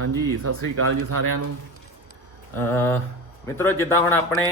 ਹਾਂਜੀ, ਸਤਿ ਸ੍ਰੀ ਅਕਾਲ ਜੀ ਸਾਰਿਆਂ ਨੂੰ। ਅ ਮਿੱਤਰੋ, ਜਿੱਦਾਂ ਹੁਣ ਆਪਣੇ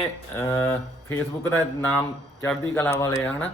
ਫੇਸਬੁੱਕ ਦਾ ਨਾਮ ਚੜ੍ਹਦੀ ਕਲਾ ਵਾਲੇ ਆ, ਹਨਾ?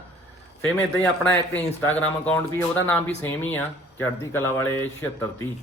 ਸੇਮ ਇਦਾਂ ਹੀ ਆਪਣਾ ਇੱਕ ਇੰਸਟਾਗ੍ਰam ਅਕਾਊਂਟ ਵੀ ਉਹਦਾ ਨਾਮ ਵੀ ਸੇਮ ਹੀ ਆ, ਚੜ੍ਹਦੀ ਕਲਾ ਵਾਲੇ 7630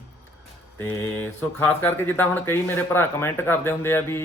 ਤੇ ਸੋ, ਖਾਸ ਕਰਕੇ ਜਿੱਦਾਂ ਹੁਣ ਕਈ ਮੇਰੇ ਭਰਾ ਕਮੈਂਟ ਕਰਦੇ ਹੁੰਦੇ ਆ ਵੀ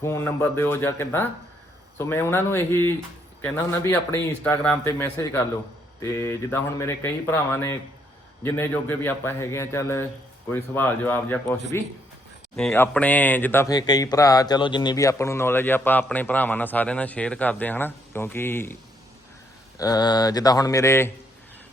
ਫੋਨ ਨੰਬਰ ਦਿਓ ਜਾਂ ਕਿੱਦਾਂ। ਸੋ, ਮੈਂ ਉਹਨਾਂ ਨੂੰ ਇਹੀ ਕਹਿੰਦਾ ਹੁੰਦਾ ਵੀ ਆਪਣੀ ਇੰਸਟਾਗ੍ਰam ਤੇ ਮੈਸੇਜ ਕਰ ਲਓ। ਤੇ ਜਿੱਦਾਂ ਹੁਣ ਮੇਰੇ ਕਈ ਭਰਾਵਾਂ ਨੇ, ਜਿੰਨੇ ਜੋਗੇ ਵੀ ਆਪਾਂ ਹੈਗੇ ਆ, ਚੱਲ ਕੋਈ ਸਵਾਲ ਜਵਾਬ ਜਾਂ ਕੁਝ ਵੀ? ਤੇ ਆਪਣੇ ਜਿੱਦਾਂ ਫੇ ਕਈ ਭਰਾ, ਚਲੋ ਜਿੰਨੀ ਵੀ ਆਪਾਂ ਨੂੰ ਨੌਲੇਜ ਆਪਾਂ ਆਪਣੇ ਭਰਾਵਾਂ ਨਾਲ ਸਾਰਿਆਂ ਨਾਲ ਸ਼ੇਅਰ ਕਰਦੇ ਹਾਂ ਹਨਾ? ਕਿਉਂਕਿ ਜਿੱਦਾਂ ਹੁਣ ਮੇਰੇ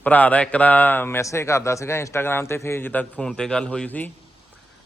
ਭਰਾ ਦਾ ਇੱਕ ਦਾ ਮੈਸੇਜ ਕਰਦਾ ਸੀਗਾ ਇੰਸਟਾਗ੍ਰam ਤੇ, ਫੇਰ ਜਿੱਦਾਂ ਫੋਨ ਤੇ ਗੱਲ ਹੋਈ ਸੀ।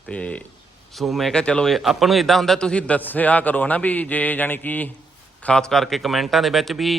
ਤੇ ਸੋ ਮੈਂ ਕਿਹਾ, ਚਲੋ ਇਹ ਆਪਾਂ ਨੂੰ ਇਦਾਂ ਹੁੰਦਾ, ਤੁਸੀਂ ਦੱਸਿਆ ਕਰੋ, ਹਨਾ? ਵੀ ਜੇ ਯਾਨੀ ਕਿ ਖਾਸ ਕਰਕੇ ਕਮੈਂਟਾਂ ਦੇ ਵਿੱਚ ਵੀ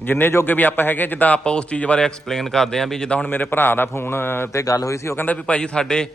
ਜਿੰਨੇ ਜੋਗੇ ਵੀ ਆਪਾਂ ਹੈਗੇ ਜਿੱਦਾਂ ਆਪਾਂ ਉਸ ਚੀਜ਼ ਬਾਰੇ ਐਕਸਪਲੇਨ ਕਰਦੇ ਆਂ ਵੀ ਜਿੱਦਾਂ ਹੁਣ ਮੇਰੇ ਭਰਾ ਦਾ ਫੋਨ ਤੇ ਗੱਲ ਹੋਈ ਸੀ, ਉਹ ਕਹਿੰਦਾ ਵੀ ਭਾਜੀ ਸਾਡੇ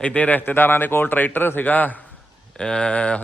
ਇੱਥੇ ਰਿਸ਼ਤੇਦਾਰਾਂ ਦੇ ਕੋਲ ਟਰੈਕਟਰ ਸੀਗਾ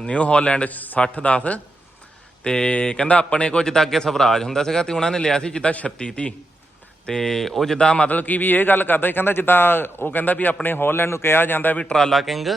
ਨਿਊ ਹਾਲੈਂਡ 6010 ਤੇ ਕਹਿੰਦਾ ਆਪਣੇ ਕੋਲ ਜਿੱਦਾਂ ਅੱਗੇ ਸਵਰਾਜ ਹੁੰਦਾ ਸੀਗਾ, ਤੇ ਉਹਨਾਂ ਨੇ ਲਿਆ ਸੀ ਜਿੱਦਾਂ 36 30 ਤੇ ਉਹ ਜਿੱਦਾਂ ਮਤਲਬ ਕਿ ਵੀ ਇਹ ਗੱਲ ਕਰਦਾ ਸੀ, ਕਹਿੰਦਾ ਜਿੱਦਾਂ ਉਹ ਕਹਿੰਦਾ ਵੀ ਆਪਣੇ ਹਾਲੈਂਡ ਨੂੰ ਕਿਹਾ ਜਾਂਦਾ ਵੀ ਟਰਾਲਾ ਕਿੰਗ,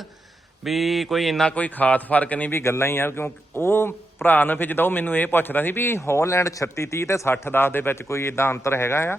ਵੀ ਕੋਈ ਇੰਨਾ ਕੋਈ ਖਾਸ ਫ਼ਰਕ ਨਹੀਂ ਵੀ ਗੱਲਾਂ ਹੀ ਆ ਕਿਉਂ ਉਹ ਭਰਾ ਨੂੰ ਫਿਰ ਜਦੋਂ ਉਹ ਮੈਨੂੰ ਇਹ ਪੁੱਛਦਾ ਸੀ ਵੀ ਹਾਲੈਂਡ 36 30 ਤੇ 60 10 ਦੇ ਵਿੱਚ ਕੋਈ ਇਦਾਂ ਅੰਤਰ ਹੈਗਾ ਆ?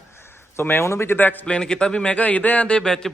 ਸੋ ਮੈਂ ਉਹਨੂੰ ਵੀ ਜਿੱਦਾਂ ਐਕਸਪਲੇਨ ਕੀਤਾ ਵੀ ਮੈਂ ਕਿਹਾ ਇਹਦੇ ਦੇ ਵਿੱਚ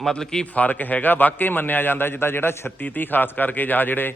ਮਤਲਬ ਕਿ ਫ਼ਰਕ ਹੈਗਾ, ਵਾਕਈ ਮੰਨਿਆ ਜਾਂਦਾ ਜਿੱਦਾਂ ਜਿਹੜਾ 36 30 ਖਾਸ ਕਰਕੇ ਜਾਂ ਜਿਹੜੇ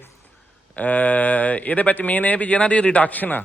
ਇਹਦੇ ਵਿੱਚ ਮੇਨ ਇਹ ਵੀ ਜਿਹਨਾਂ ਦੀ ਰਿਡਕਸ਼ਨ ਆ।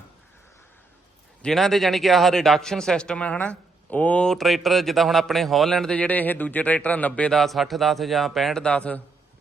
ਜਿਨ੍ਹਾਂ ਦੇ ਜਾਨੀ ਕਿ ਆਹ ਰਿਡਕਸ਼ਨ ਸਿਸਟਮ ਹੈ ਹਨਾ? ਉਹ ਟਰੈਕਟਰ ਜਿੱਦਾਂ ਹੁਣ ਆਪਣੇ ਹਾਲੈਂਡ ਦੇ ਜਿਹੜੇ ਇਹ ਦੂਜੇ ਟਰੈਕਟਰ 90 ਦਾ 60 10 ਜਾਂ 65 10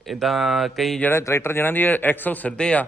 ਇਦਾਂ ਕਈ ਜਿਹੜਾ ਟਰੈਕਟਰ ਜਿਹਨਾਂ ਦੀ ਐਕਸਲ ਸਿੱਧੇ ਆ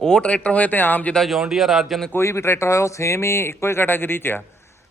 ਉਹ ਟਰੈਕਟਰ ਹੋਏ ਤੇ ਆਮ ਜਿੱਦਾਂ ਜੌਨ ਡੀਅਰ ਅਰਜਨ ਕੋਈ ਵੀ ਟਰੈਕਟਰ ਹੋਏ ਉਹ ਸੇਮ ਹੀ ਇੱਕੋ ਹੀ ਕੈਟਾਗਰੀ 'ਚ ਆ।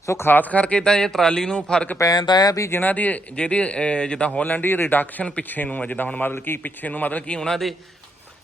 ਸੋ ਖਾਸ ਕਰਕੇ ਇਦਾਂ ਇਹ ਟਰਾਲੀ ਨੂੰ ਫ਼ਰਕ ਪੈ ਜਾਂਦਾ ਆ ਵੀ ਜਿਨ੍ਹਾਂ ਦੀ ਜਿਹੜੀ ਜਿੱਦਾਂ ਹਾਲੈਂਡ ਦੀ ਰਿਡਕਸ਼ਨ ਪਿੱਛੇ ਨੂੰ ਆ, ਜਿੱਦਾਂ ਹੁਣ ਮਤਲਬ ਕਿ ਪਿੱਛੇ ਨੂੰ, ਮਤਲਬ ਕਿ ਉਹਨਾਂ ਦੇ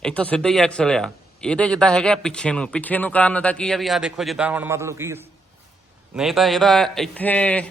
ਇੱਥੋਂ ਸਿੱਧੇ ਹੀ ਐਕਸਲ ਆ ਇਹਦੇ ਜਿੱਦਾਂ ਹੈਗਾ ਪਿੱਛੇ ਨੂੰ। ਪਿੱਛੇ ਨੂੰ ਕਾਰਨ ਦਾ ਕੀ ਆ ਵੀ ਆ ਦੇਖੋ ਜਿੱਦਾਂ ਹੁਣ ਮਤਲਬ ਕਿ ਨਹੀਂ ਤਾਂ ਇਹਦਾ ਇੱਥੇ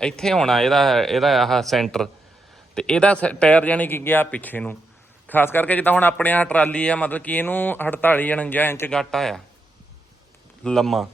ਇੱਥੇ ਹੋਣਾ, ਇਹਦਾ ਇਹਦਾ ਆਹ ਸੈਂਟਰ ਤੇ ਇਹਦਾ ਸ- ਟਾਇਰ ਜਾਨੀ ਕਿ ਗਿਆ ਪਿੱਛੇ ਨੂੰ। ਖਾਸ ਕਰਕੇ ਜਿੱਦਾਂ ਹੁਣ ਆਪਣੇ ਆ ਟਰਾਲੀ ਆ, ਮਤਲਬ ਕਿ ਇਹਨੂੰ 48 49 ਇੰਚ ਗਾਟਾ ਆ। ਲੰਮਾ।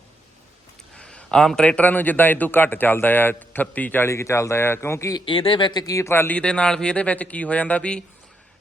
ਆਮ ਟਰੈਕਟਰਾਂ ਨੂੰ ਜਿੱਦਾਂ ਇਦੋਂ ਘੱਟ ਚੱਲਦਾ ਆ 38 40 ਕਿ ਚੱਲਦਾ ਆ, ਕਿਉਂਕਿ ਇਹਦੇ ਵਿੱਚ ਕੀ ਟਰਾਲੀ ਦੇ ਨਾਲ ਫਿਰ ਇਹਦੇ ਵਿੱਚ ਕੀ ਹੋ ਜਾਂਦਾ ਵੀ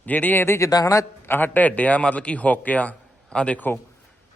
ਜਿਹੜੀ ਇਹਦੀ ਜਿੱਦਾਂ ਹਨਾ, ਆਹ ਢਿੱਡ ਆ, ਮਤਲਬ ਕਿ ਹੁੱਕ ਆ ਆ ਦੇਖੋ,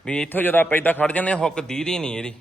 ਵੀ ਇੱਥੋਂ ਜਦੋਂ ਆਪਾਂ ਇਦਾਂ ਖੜ ਜਾਂਦੇ ਆ ਹੁੱਕ ਦੀਦੀ ਨਹੀਂ ਇਹਦੀ।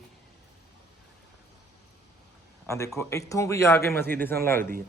ਆ ਦੇਖੋ, ਇੱਥੋਂ ਵੀ ਆ ਕੇ ਮਸੀ ਦਿਸਣ ਲੱਗਦੀ ਹੈ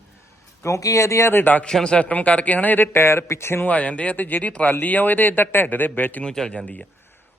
ਕਿਉਂਕਿ ਇਹਦੀ ਆ ਰਿਡਕਸ਼ਨ ਸਿਸਟਮ ਕਰਕੇ ਹਨਾ, ਇਹਦੇ ਟਾਇਰ ਪਿੱਛੇ ਨੂੰ ਆ ਜਾਂਦੇ ਆ ਤੇ ਜਿਹੜੀ ਟਰਾਲੀ ਆ, ਉਹ ਇਹਦੇ ਇਦਾਂ ਢਿੱਡ ਦੇ ਵਿੱਚ ਨੂੰ ਚੱਲ ਜਾਂਦੀ ਆ।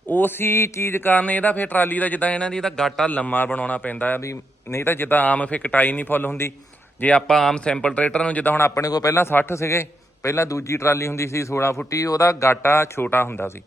ਉਸੀ ਚੀਜ਼ ਕਾਰਨ ਇਹਦਾ ਫਿਰ ਟਰਾਲੀ ਦਾ ਜਿੱਦਾਂ ਇਹਨਾਂ ਦੀ ਇਹਦਾ ਗਾਟਾ ਲੰਮਾ ਬਣਾਉਣਾ ਪੈਂਦਾ ਆ, ਵੀ ਨਹੀਂ ਤਾਂ ਜਿੱਦਾਂ ਆਮ ਫਿਰ ਕਟਾਈ ਨਹੀਂ ਫੁੱਲ ਹੁੰਦੀ। ਜੇ ਆਪਾਂ ਆਮ ਸੈਂਪਲ ਟਰੈਕਟਰ ਨੂੰ, ਜਿੱਦਾਂ ਹੁਣ ਆਪਣੇ ਕੋਲ ਪਹਿਲਾਂ 60 ਸੀਗੇ, ਪਹਿਲਾਂ ਦੂਜੀ ਟਰਾਲੀ ਹੁੰਦੀ ਸੀ 16 ਫੁੱਟੀ, ਉਹਦਾ ਗਾਟਾ ਛੋਟਾ ਹੁੰਦਾ ਸੀ।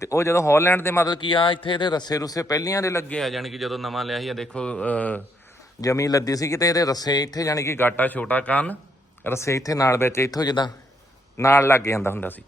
ਤੇ ਉਹ ਜਦੋਂ ਹਾਲੈਂਡ ਦੇ ਮਤਲਬ ਕੀ ਆ, ਇੱਥੇ ਇਹਦੇ ਰੱਸੇ ਰੁੱਸੇ ਪਹਿਲੀਆਂ ਦੇ ਲੱਗੇ ਆ, ਜਾਣੀ ਕਿ ਜਦੋਂ ਨਵਾਂ ਲਿਆ ਸੀ ਆ ਦੇਖੋ ਜਮੀ ਲੱਦੀ ਸੀ ਤੇ ਇਹਦੇ ਰੱਸੇ ਇੱਥੇ ਜਾਣੀ ਕਿ ਗਾਟਾ ਛੋਟਾ ਕਾਰਨ ਰੱਸੇ ਇੱਥੇ ਨਾਲ ਵਿੱਚ, ਇੱਥੋਂ ਜਿੱਦਾਂ ਨਾਲ ਲੱਗ ਜਾਂਦਾ ਹੁੰਦਾ ਸੀ।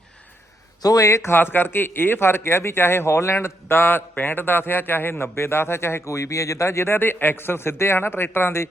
ਸੋ ਇਹ ਖਾਸ ਕਰਕੇ ਇਹ ਫ਼ਰਕ ਹੈ ਵੀ ਚਾਹੇ ਹਾਲੈਂਡ ਦਾ 65 ਦਾ ਆ, ਚਾਹੇ 90 ਦਾ ਆ, ਚਾਹੇ ਕੋਈ ਵੀ ਹੈ ਜਿੱਦਾਂ ਜਿਹਨਾਂ ਦੇ ਐਕਸਲ ਸਿੱਧੇ ਆ ਨਾ ਟਰੈਕਟਰਾਂ ਦੇ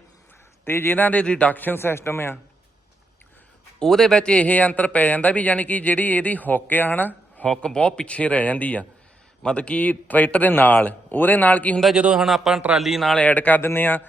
ਤੇ ਜਿਨ੍ਹਾਂ ਦੇ ਰਿਡਕਸ਼ਨ ਸਿਸਟਮ ਆ, ਉਹਦੇ ਵਿੱਚ ਇਹ ਅੰਤਰ ਪੈ ਜਾਂਦਾ ਵੀ ਯਾਨੀ ਕਿ ਜਿਹੜੀ ਇਹਦੀ ਹੁੱਕ ਆ ਹਨਾ ਹੁੱਕ ਬਹੁਤ ਪਿੱਛੇ ਰਹਿ ਜਾਂਦੀ ਆ। ਮਤਲਬ ਕਿ ਟਰੈਕਟਰ ਦੇ ਨਾਲ, ਉਹਦੇ ਨਾਲ ਕੀ ਹੁੰਦਾ ਜਦੋਂ ਹੁਣ ਆਪਾਂ ਟਰਾਲੀ ਨਾਲ ਐਡ ਕਰ ਦਿੰਨੇ ਆ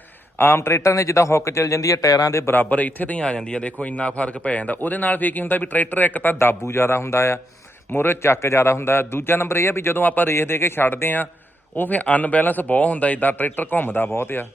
ਆਮ ਟਰੈਕਟਰ ਨੇ ਜਿੱਦਾਂ ਹੁੱਕ ਚੱਲ ਜਾਂਦੀ ਹੈ, ਟਾਇਰਾਂ ਦੇ ਬਰਾਬਰ ਇੱਥੇ ਤੇ ਹੀ ਆ ਜਾਂਦੀ ਆ ਦੇਖੋ, ਇੰਨਾ ਫ਼ਰਕ ਪੈ ਜਾਂਦਾ। ਉਹਦੇ ਨਾਲ ਫੇਰ ਕੀ ਹੁੰਦਾ ਵੀ ਟਰੈਕਟਰ ਇੱਕ ਤਾਂ ਦਾਬੂ ਜ਼ਿਆਦਾ ਹੁੰਦਾ ਆ ਮੋਰੇ ਚੱਕ ਜ਼ਿਆਦਾ ਹੁੰਦਾ। ਦੂਜਾ ਨੰਬਰ ਇਹ ਆ ਵੀ ਜਦੋਂ ਆਪਾਂ ਰੇਸ ਦੇ ਕੇ ਛੱਡਦੇ ਆ ਉਹ ਫੇਰ ਅਨਬੈਲੈਂਸ ਬਹੁਤ ਹੁੰਦਾ ਇਦਾਂ ਟਰੈਕਟਰ ਘੁੰਮਦਾ ਬਹੁਤ ਆ।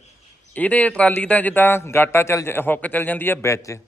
ਇਹਦੇ ਟਰਾਲੀ ਦਾ ਜਿੱਦਾਂ ਗਾਟਾ ਚੱਲ ਜ- ਹੁੱਕ ਚੱਲ ਜਾਂਦੀ ਆ ਵਿੱਚ।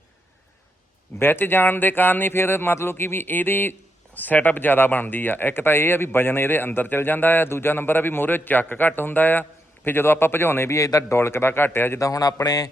ਵਿੱਚ ਜਾਣ ਦੇ ਕਾਰਨ ਹੀ ਫਿਰ ਮਤਲਬ ਕਿ ਵੀ ਇਹਦੀ ਸੈਟਅਪ ਜ਼ਿਆਦਾ ਬਣਦੀ ਆ। ਇੱਕ ਤਾਂ ਇਹ ਆ ਵੀ ਵਜਨ ਇਹਦੇ ਅੰਦਰ ਚਲ ਜਾਂਦਾ ਆ। ਦੂਜਾ ਨੰਬਰ ਆ ਵੀ ਮੋਰੇ ਚੱਕ ਘੱਟ ਹੁੰਦਾ ਆ। ਫਿਰ ਜਦੋਂ ਆਪਾਂ ਭਜਾਉਣੇ ਵੀ ਇਦਾਂ ਡੋਲਕਦਾ ਘੱਟ ਆ, ਜਿੱਦਾਂ ਹੁਣ ਆਪਣੇ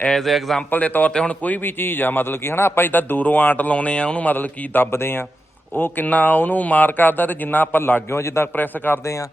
ਐਜ਼ ਐਗਜ਼ਾਮਪਲ ਦੇ ਤੌਰ ਤੇ ਹੁਣ ਕੋਈ ਵੀ ਚੀਜ਼ ਆ, ਮਤਲਬ ਕਿ ਹਨਾ, ਆਪਾਂ ਇਦਾਂ ਦੂਰੋਂ ਆਂਟ ਲਾਉਨੇ ਆ, ਉਹਨੂੰ ਮਤਲਬ ਕਿ ਦੱਬਦੇ ਆ, ਉਹ ਕਿੰਨਾ ਉਹਨੂੰ ਮਾਰ ਕਰਦਾ ਤੇ ਜਿੰਨਾ ਆਪਾਂ ਲੱਗਿਓ ਜਿੱਦਾਂ ਪ੍ਰੈਸ ਕਰਦੇ ਆ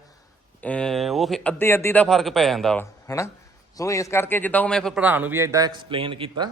ਉਹ ਫਿਰ ਅੱਧੀ ਅੱਧੀ ਦਾ ਫ਼ਰਕ ਪੈ ਜਾਂਦਾ ਵਾ, ਹਨਾ? ਸੋ ਇਸ ਕਰਕੇ ਜਿੱਦਾਂ ਉਹ ਮੈਂ ਫਿਰ ਭਰਾ ਨੂੰ ਵੀ ਇਦਾਂ ਐਕਸਪਲੇਨ ਕੀਤਾ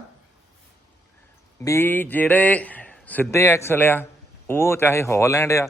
ਵੀ ਜਿਹੜੇ ਸਿੱਧੇ ਐਕਸਲ ਆ, ਉਹ ਚਾਹੇ ਹਾਲੈਂਡ ਆ,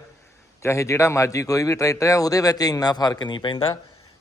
ਚਾਹੇ ਜਿਹੜਾ ਮਰਜ਼ੀ ਕੋਈ ਵੀ ਟਰੈਕਟਰ ਆ, ਉਹਦੇ ਵਿੱਚ ਇੰਨਾ ਫ਼ਰਕ ਨਹੀਂ ਪੈਂਦਾ।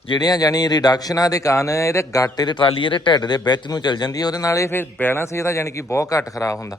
ਜਿਹੜੀਆਂ ਜਾਨੀ ਰਿਡਕਸ਼ਨਾਂ ਦੇ ਕਾਰਨ ਇਹਦੇ ਗਾਟੇ ਦੇ ਟਰਾਲੀ ਇਹਦੇ ਢਿੱਡ ਦੇ ਵਿੱਚ ਨੂੰ ਚਲ ਜਾਂਦੀ ਹੈ, ਉਹਦੇ ਨਾਲ ਇਹ ਫਿਰ ਬੈਲੈਂਸ ਇਹਦਾ ਜਾਨੀ ਕਿ ਬਹੁਤ ਘੱਟ ਖਰਾਬ ਹੁੰਦਾ।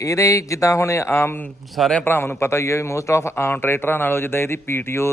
ਇਹਦੇ ਜਿੱਦਾਂ ਹੁਣ ਆਮ ਸਾਰਿਆਂ ਭਰਾਵਾਂ ਨੂੰ ਪਤਾ ਹੀ ਹੈ ਵੀ ਮੋਸਟ ਆਫ ਆਮ ਟਰੈਕਟਰਾਂ ਨਾਲੋਂ ਜਿੱਦਾਂ ਇਹਦੀ ਪੀਟੀਓ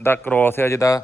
ਦਾ ਕ੍ਰਾਸ ਆ, ਜਿੱਦਾਂ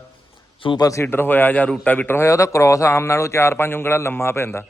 ਸੁਪਰ ਸੀਡਰ ਹੋਇਆ ਜਾਂ ਰੂਟਾਵੀਟਰ ਹੋਇਆ, ਉਹਦਾ ਕ੍ਰਾਸ ਆਮ ਨਾਲੋਂ 4-5 ਉਂਗਲਾਂ ਲੰਮਾ ਪੈਂਦਾ।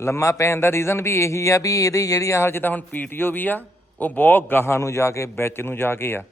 ਲੰਮਾ ਪੈਣ ਦਾ ਰੀਜ਼ਨ ਵੀ ਇਹੀ ਆ ਵੀ ਇਹਦੀ ਜਿਹੜੀ ਆਹ ਜਿੱਦਾਂ ਹੁਣ ਪੀਟੀਓ ਵੀ ਆ, ਉਹ ਬਹੁਤ ਗਾਹਾਂ ਨੂੰ ਜਾ ਕੇ, ਵਿੱਚ ਨੂੰ ਜਾ ਕੇ ਆ।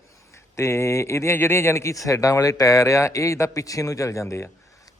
ਤੇ ਇਹਦੀਆਂ ਜਿਹੜੀਆਂ ਯਾਨੀ ਕਿ ਸਾਈਡਾਂ ਵਾਲੇ ਟਾਇਰ ਆ, ਇਹ ਜਿੱਦਾਂ ਪਿੱਛੇ ਨੂੰ ਚੱਲ ਜਾਂਦੇ ਆ।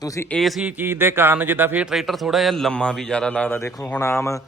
ਤੁਸੀਂ ਇਸੇ ਚੀਜ਼ ਦੇ ਕਾਰਨ ਜਿੱਦਾਂ ਫਿਰ ਟਰੈਕਟਰ ਥੋੜਾ ਜਿਹਾ ਲੰਮਾ ਵੀ ਜ਼ਿਆਦਾ ਲੱਗਦਾ। ਦੇਖੋ, ਹੁਣ ਆਮ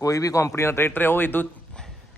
ਕੋਈ ਵੀ ਕੰਪਨੀ ਦਾ ਟਰੈਕਟਰ ਹੈ ਉਹ ਇਦੋਂ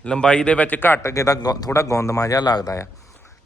ਲੰਬਾਈ ਦੇ ਵਿੱਚ ਘੱਟ ਕੇ ਤਾਂ ਥੋੜਾ ਗੋਂਦਮਾ ਜਿਹਾ ਲੱਗਦਾ ਆ।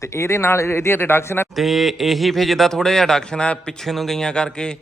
ਤੇ ਇਹਦੇ ਨਾਲ ਇਹਦੀ ਰਿਡਕਸ਼ਨ ਆ। ਤੇ ਇਹੀ ਫਿਰ ਜਿੱਦਾਂ ਥੋੜਾ ਜਿਹਾ ਰਿਡਕਸ਼ਨ ਆ ਪਿੱਛੇ ਨੂੰ ਗਈਆਂ ਕਰਕੇ,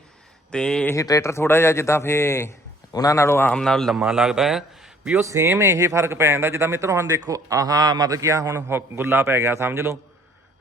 ਤੇ ਇਹ ਟਰੈਕਟਰ ਥੋੜਾ ਜਿਹਾ ਜਿੱਦਾਂ ਫੇ ਉਹਨਾਂ ਨਾਲੋਂ ਆਮ ਨਾਲ ਲੰਮਾ ਲੱਗਦਾ ਆ। ਵੀ ਉਹ ਸੇਮ ਇਹ ਫ਼ਰਕ ਪੈ ਜਾਂਦਾ ਜਿੱਦਾਂ ਮਿੱਤਰੋ ਹੁਣ ਦੇਖੋ ਆਹ ਮਤਲਬ ਕਿ ਆ ਹੁਣ ਹੁੱਕ ਗੁੱਲਾ ਪੈ ਗਿਆ ਸਮਝ ਲਓ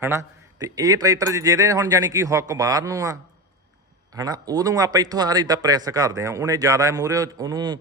ਹਨਾ? ਤੇ ਇਹ ਟਰੈਕਟਰ ਜਿਹਦੇ ਹੁਣ ਜਾਨੀ ਕਿ ਹੁੱਕ ਬਾਹਰ ਨੂੰ ਆ ਹਨਾ? ਉਹਨੂੰ ਆਪਾਂ ਇੱਥੋਂ ਆ ਇਦਾਂ ਪ੍ਰੈਸ ਕਰਦੇ ਆ। ਉਹਨੇ ਜ਼ਿਆਦਾ ਮੂਰੇ ਉਹਨੂੰ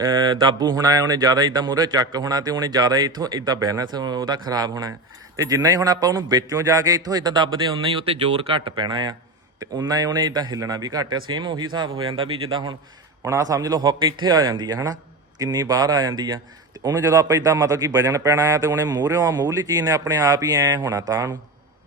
ਅਹ, ਦਾਬੂ ਹੋਣਾ ਹੈ ਉਹਨੇ ਜ਼ਿਆਦਾ ਇਦਾਂ ਮੂਰੇ ਚੱਕ ਹੋਣਾ ਤੇ ਉਹਨੇ ਜ਼ਿਆਦਾ ਇੱਥੋਂ ਇਦਾਂ ਬੈਲੈਂਸ ਉਹਦਾ ਖਰਾਬ ਹੋਣਾ ਹੈ। ਤੇ ਜਿੰਨਾ ਹੀ ਹੁਣ ਆਪਾਂ ਉਹਨੂੰ ਵਿੱਚੋਂ ਜਾ ਕੇ ਇੱਥੋਂ ਇਦਾਂ ਦੱਬਦੇ ਉਨਾ ਹੀ ਉੱਤੇ ਜ਼ੋਰ ਘੱਟ ਪੈਣਾ ਆ। ਤੇ ਉਨਾ ਹੀ ਉਹਨੇ ਇਦਾਂ ਹਿੱਲਣਾ ਵੀ ਘੱਟ ਆ। ਸੇਮ ਉਹੀ ਹਿਸਾਬ ਹੋ ਜਾਂਦਾ ਵੀ ਜਿੱਦਾਂ ਹੁਣ ਹੁਣ ਆ ਸਮਝ ਲਓ ਹੁੱਕ ਇੱਥੇ ਆ ਜਾਂਦੀ ਆ ਹਨਾ? ਕਿੰਨੀ ਬਾਹਰ ਆ ਜਾਂਦੀ ਆ। ਤੇ ਉਹਨੂੰ ਜਦੋਂ ਆਪਾਂ ਇਦਾਂ ਮਤਲਬ ਕਿ ਵਜਨ ਪੈਣਾ ਆ ਤੇ ਉਹਨੇ ਮੂਹਰਿਓਂ ਮੂਹਲੀ ਚੀਜ਼ ਨੇ ਆਪਣੇ ਆਪ ਹੀ ਐ ਹੋਣਾ ਤਾਂ ਨੂੰ,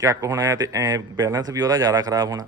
ਚੱਕ ਹੋਣਾ ਆ ਤੇ ਐ ਬੈਲੈਂਸ ਵੀ ਉਹਦਾ ਜ਼ਿਆਦਾ ਖਰਾਬ ਹੋਣਾ।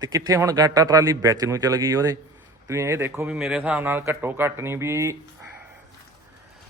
ਤੇ ਕਿੱਥੇ ਹੁਣ ਗਾਟਾ ਟਰਾਲੀ ਵਿੱਚ ਨੂੰ ਚਲ ਗਈ ਉਹਦੇ। ਤੁਸੀਂ ਇਹ ਦੇਖੋ ਵੀ ਮੇਰੇ ਹਿਸਾਬ ਨਾਲ ਘੱਟੋ ਘੱਟ ਨਹੀਂ ਵੀ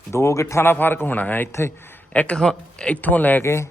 ਦੋ ਗਿੱਠਾਂ ਦਾ ਫ਼ਰਕ ਹੋਣਾ ਹੈ ਇੱਥੇ। ਇੱਕ ਹ- ਇੱਥੋਂ ਲੈ ਕੇ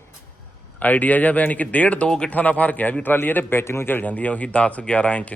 ਆਈਡੀਆ ਜਿਹਾ ਯਾਨੀ ਕਿ ਡੇਢ ਦੋ ਗਿੱਠਾਂ ਦਾ ਫ਼ਰਕ ਹੈ ਵੀ ਟਰਾਲੀ ਇਹਦੇ ਵਿੱਚ ਨੂੰ ਚਲ ਜਾਂਦੀ ਹੈ ਉਹੀ 10 11 ਇੰਚ।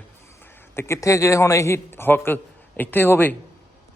ਤੇ ਕਿੱਥੇ ਜੇ ਹੁਣ ਇਹੀ ਹੁੱਕ ਇੱਥੇ ਹੋਵੇ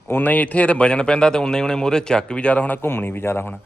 ਉਨਾ ਹੀ ਇੱਥੇ ਇਹਦੇ ਵਜਨ ਪੈਂਦਾ ਤੇ ਉਨਾ ਹੀ ਉਹਨੇ ਮੂਹਰੇ ਚੱਕ ਵੀ ਜ਼ਿਆਦਾ ਹੋਣਾ, ਘੁੰਮਣੀ ਵੀ ਜ਼ਿਆਦਾ ਹੋਣਾ।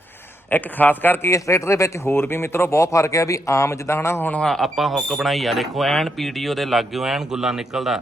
ਇੱਕ ਖਾਸ ਕਰਕੇ ਇਸ ਟਰੈਕਟਰ ਦੇ ਵਿੱਚ ਹੋਰ ਵੀ ਮਿੱਤਰੋ ਬਹੁਤ ਫ਼ਰਕ ਆ ਵੀ ਆਮ ਜਿੱਦਾਂ ਹਨਾ, ਹੁਣ ਆਪਾਂ ਹੁੱਕ ਬਣਾਈ ਆ, ਦੇਖੋ, ਐਨ ਪੀਡੀਓ ਦੇ ਲੱਗਿਓ, ਐਨ ਗੁੱਲਾ ਨਿਕਲਦਾ।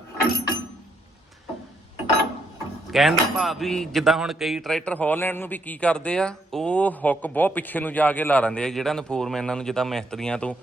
ਕਹਿਣ ਦਾ ਭਾਵ ਵੀ ਜਿੱਦਾਂ ਹੁਣ ਕਈ ਟਰੈਕਟਰ ਹਾਲੈਂਡ ਨੂੰ ਵੀ ਕੀ ਕਰਦੇ ਆ, ਉਹ ਹੁੱਕ ਬਹੁਤ ਪਿੱਛੇ ਨੂੰ ਜਾ ਕੇ ਲਾ ਦਿੰਦੇ ਆ, ਜਿਹੜਾ ਨੂੰ ਫੋਰਮੈਨਾਂ ਨੂੰ, ਜਿੱਦਾਂ ਮਿਸਤਰੀਆਂ ਤੋਂ।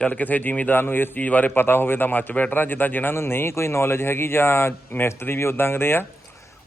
ਚੱਲ ਕਿਸੇ ਜ਼ਿਮੀਦਾਰ ਨੂੰ ਇਸ ਚੀਜ਼ ਬਾਰੇ ਪਤਾ ਹੋਵੇ ਤਾਂ ਮੱਚ ਬੈਟਰ ਆ, ਜਿੱਦਾਂ ਜਿਨ੍ਹਾਂ ਨੂੰ ਨਹੀਂ ਕੋਈ ਨੌਲੇਜ ਹੈਗੀ ਜਾਂ ਮਿਸਤਰੀ ਵੀ ਉਦਾਂ ਦੇ ਆ।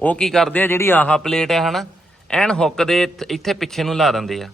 ਉਹ ਕੀ ਕਰਦੇ ਆ, ਜਿਹੜੀ ਆਹ ਪਲੇਟ ਹੈ ਹਨਾ, ਐਨ ਹੁੱਕ ਦੇ ਇੱਥੇ ਪਿੱਛੇ ਨੂੰ ਲਾ ਦਿੰਦੇ ਆ।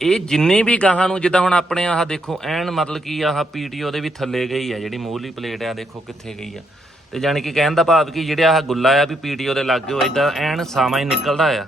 ਇਹ ਜਿੰਨੇ ਵੀ ਗਾਹਾਂ ਨੂੰ, ਜਿੱਦਾਂ ਹੁਣ ਆਪਣੇ ਆਹ ਦੇਖੋ, ਐਨ ਮਤਲਬ ਕੀ ਆਹ ਪੀਟੀਓ ਦੇ ਵੀ ਥੱਲੇ ਗਈ ਆ, ਜਿਹੜੀ ਮੂਹਰਲੀ ਪਲੇਟ ਆ, ਦੇਖੋ ਕਿੱਥੇ ਗਈ ਆ। ਤੇ ਜਾਣੀ ਕਿ ਕਹਿਣ ਦਾ ਭਾਵ ਕਿ ਜਿਹੜਾ ਆਹ ਗੁੱਲਾ ਆ ਵੀ ਪੀਟੀਓ ਦੇ ਲੱਗੇ ਹੋ ਇਦਾਂ ਐਨ ਸਾਮਾ ਹੀ ਨਿਕਲਦਾ ਆ।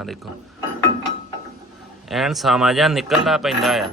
ਆ ਦੇਖੋ। ਐਨ ਸਾਮਾ ਜਿਹਾ ਨਿਕਲਦਾ ਪੈਂਦਾ ਆ।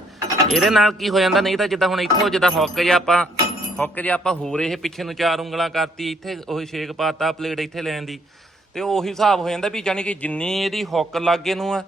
ਇਹਦੇ ਨਾਲ ਕੀ ਹੋ ਜਾਂਦਾ, ਨਹੀਂ ਤਾਂ ਜਿੱਦਾਂ ਹੁਣ ਇੱਥੋਂ ਜਿੱਦਾਂ ਹੁੱਕ ਜਿਹਾ ਆਪਾਂ ਹੁੱਕ ਜੇ ਆਪਾਂ ਹੋਰ ਇਹ ਪਿੱਛੇ ਨੂੰ ਚਾਰ ਉਂਗਲਾਂ ਕਰਤੀ, ਇੱਥੇ ਉਹ ਛੇਕ ਪਾਤਾ ਪਲੇਟ ਇੱਥੇ ਲੈਣ ਦੀ। ਤੇ ਉਹੀ ਹਿਸਾਬ ਹੋ ਜਾਂਦਾ ਵੀ ਜਾਣੀ ਕਿ ਜਿੰਨੀ ਇਹਦੀ ਹੁੱਕ ਲਾਗੇ ਨੂੰ ਆ,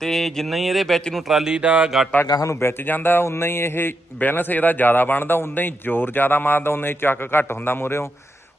ਤੇ ਜਿੰਨਾ ਹੀ ਇਹਦੇ ਵਿੱਚ ਨੂੰ ਟਰਾਲੀ ਦਾ ਗਾਟਾ ਗਾਹਾਂ ਨੂੰ ਵਿੱਚ ਜਾਂਦਾ, ਉਨਾ ਹੀ ਇਹ ਬੈਲੈਂਸ ਇਹਦਾ ਜ਼ਿਆਦਾ ਬਣਦਾ, ਉਨਾ ਹੀ ਜ਼ੋਰ ਜ਼ਿਆਦਾ ਮਾਰਦਾ, ਉਨਾ ਹੀ ਚੱਕ ਘੱਟ ਹੁੰਦਾ ਮੂਹਰਿਓਂ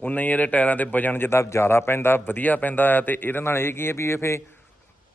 ਉਨਾ ਹੀ ਇਹਦੇ ਟਾਇਰਾਂ ਤੇ ਵਜਨ ਜਿੱਦਾਂ ਜ਼ਿਆਦਾ ਪੈਂਦਾ, ਵਧੀਆ ਪੈਂਦਾ ਆ, ਤੇ ਇਹਦੇ ਨਾਲ ਇਹ ਕੀ ਹੈ ਵੀ ਇਹ ਫੇ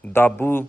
ਦਾਬੂ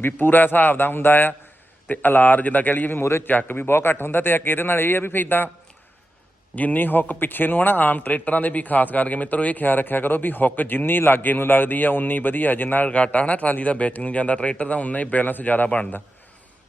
ਵੀ ਪੂਰਾ ਹਿਸਾਬ ਦਾ ਹੁੰਦਾ ਆ, ਤੇ ਅਲਾਰ ਜਿੱਦਾਂ ਕਹਿ ਲਈਏ ਵੀ ਮੂਹਰੇ ਚੱਕ ਵੀ ਬਹੁਤ ਘੱਟ ਹੁੰਦਾ, ਤੇ ਇੱਕ ਇਹਦੇ ਨਾਲ ਇਹ ਆ ਵੀ ਫੇ ਇਦਾਂ ਜਿੰਨੀ ਹੁੱਕ ਪਿੱਛੇ ਨੂੰ ਹਨਾ ਆਮ ਟਰੈਕਟਰਾਂ ਦੇ ਵੀ ਖਾਸ ਕਰਕੇ ਮਿੱਤਰੋ, ਇਹ ਖਿਆਲ ਰੱਖਿਆ ਕਰੋ ਵੀ ਹੁੱਕ ਜਿੰਨੀ ਲਾਗੇ ਨੂੰ ਲੱਗਦੀ ਆ, ਉਨੀ ਵਧੀਆ। ਜਿੰਨਾ ਗਾਟਾ ਹਨਾ, ਟਰਾਲੀ ਦਾ ਵਿੱਚ ਨੂੰ ਜਾਂਦਾ ਟਰੈਕਟਰ ਦਾ, ਉਨਾ ਹੀ ਬੈਲੈਂਸ ਜ਼ਿਆਦਾ ਬਣਦਾ।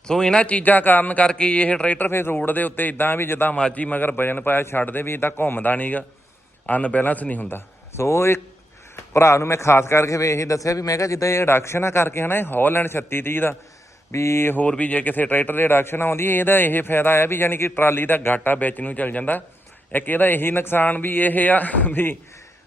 ਸੋ ਇਹਨਾਂ ਚੀਜ਼ਾਂ ਕਾਰਨ ਕਰਕੇ ਇਹ ਟਰੈਕਟਰ ਫਿਰ ਰੋਡ ਦੇ ਉੱਤੇ ਇਦਾਂ ਵੀ ਜਿੱਦਾਂ ਮਾਜੀ ਮਗਰ ਵਜਨ ਪਾਇਆ ਛੱਡਦੇ ਵੀ ਇਦਾਂ ਘੁੰਮਦਾ ਨਹੀਂਗਾ ਅਨਬੈਲੈਂਸ ਨਹੀਂ ਹੁੰਦਾ। ਸੋ ਇਹ ਭਰਾ ਨੂੰ ਮੈਂ ਖਾਸ ਕਰਕੇ ਵੀ ਇਹ ਦੱਸਿਆ ਵੀ ਮੈਂ ਕਿਹਾ ਜਿੱਦਾਂ ਇਹ ਰਿਡਕਸ਼ਨ ਆ ਕਰਕੇ ਹਨਾ, ਇਹ ਹਾਲੈਂਡ 3630 ਦਾ, ਵੀ ਹੋਰ ਵੀ ਜੇ ਕਿਸੇ ਟਰੈਕਟਰ ਦੇ ਰਿਡਕਸ਼ਨ ਆਉਂਦੀ, ਇਹਦਾ ਇਹ ਫਾਇਦਾ ਆ ਵੀ ਯਾਨੀ ਕਿ ਟਰਾਲੀ ਦਾ ਗਾਟਾ ਵਿੱਚ ਨੂੰ ਚੱਲ ਜਾਂਦਾ। ਇੱਕ ਇਹਦਾ ਇਹੀ ਨੁਕਸਾਨ ਵੀ ਇਹ ਆ ਵੀ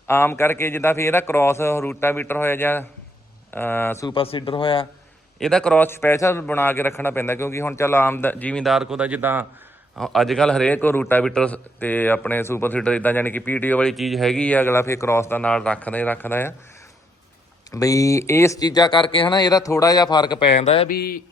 ਆਮ ਕਰਕੇ ਜਿੱਦਾਂ ਫਿਰ ਇਹਦਾ ਕ੍ਰਾਸ ਰੂਟਾਵੀਟਰ ਹੋਇਆ ਜਾਂ, ਅਹ ਸੁਪਰ ਸੀਡਰ ਹੋਇਆ, ਇਹਦਾ ਕ੍ਰਾਸ ਸਪੈਸ਼ਲ ਬਣਾ ਕੇ ਰੱਖਣਾ ਪੈਂਦਾ ਕਿਉਂਕਿ ਹੁਣ ਚੱਲ ਆਮ ਦਾ- ਜ਼ਿਮੀਂਦਾਰ ਕੋ ਦਾ ਜਿੱਦਾਂ ਅੱਜ ਕੱਲ ਹਰੇਕ ਕੋ ਰੂਟਾਵੀਟਰ ਤੇ ਆਪਣੇ ਸੁਪਰ ਸੀਡਰ ਇਦਾਂ ਜਾਨੀ ਕਿ ਪੀਟੀਓ ਵਾਲੀ ਚੀਜ਼ ਹੈਗੀ ਆ, ਅਗਲਾ ਫਿਰ ਕ੍ਰਾਸ ਦਾ ਨਾਲ ਰੱਖਦਾ ਹੀ ਰੱਖਦਾ ਆ। ਬਈ ਇਸ ਚੀਜ਼ਾਂ ਕਰਕੇ ਹਨਾ ਇਹਦਾ ਥੋੜਾ ਜਿਹਾ ਫ਼ਰਕ ਪੈ ਜਾਂਦਾ ਹੈ ਵੀ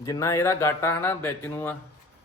ਜਿੰਨਾ ਇਹਦਾ ਗਾਟਾ ਹਨਾ ਵਿੱਚ ਨੂੰ ਆ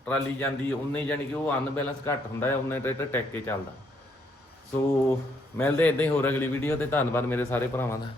ਟਰਾਲੀ ਜਾਂਦੀ ਉਨੇ ਹੀ ਜਾਨੀ ਕਿ ਉਹ ਅਨਬੈਲੈਂਸ ਘੱਟ ਹੁੰਦਾ ਹੈ ਉਨੇ ਟਰੈਕਟਰ ਟੈਕ ਕੇ ਚੱਲਦਾ। ਸੋ ਮਿਲਦੇ ਇਦਾਂ ਹੀ ਹੋਰ ਅਗਲੀ ਵੀਡੀਓ ਤੇ। ਧੰਨਵਾਦ ਮੇਰੇ ਸਾਰੇ ਭਰਾਵਾਂ ਦਾ।